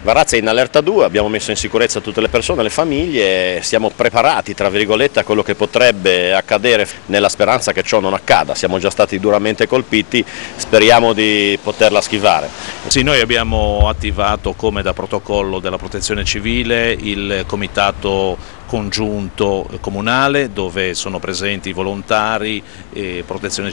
Varazza è in allerta 2, abbiamo messo in sicurezza tutte le persone, le famiglie, siamo preparati tra virgolette a quello che potrebbe accadere nella speranza che ciò non accada, siamo già stati duramente colpiti, speriamo di poterla schivare. Sì, noi abbiamo attivato come da protocollo della protezione civile il comitato congiunto comunale dove sono presenti volontari, eh, protezione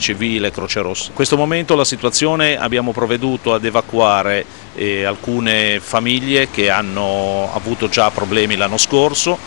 civile, Croce Rossa. In questo momento la situazione abbiamo provveduto ad evacuare eh, alcune famiglie che hanno avuto già problemi l'anno scorso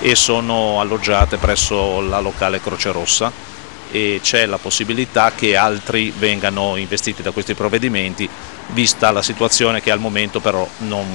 e sono alloggiate presso la locale Croce Rossa e c'è la possibilità che altri vengano investiti da questi provvedimenti vista la situazione che al momento però non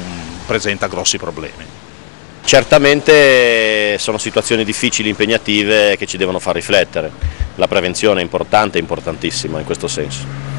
presenta grossi problemi. Certamente sono situazioni difficili, impegnative che ci devono far riflettere. La prevenzione è importante, importantissima in questo senso.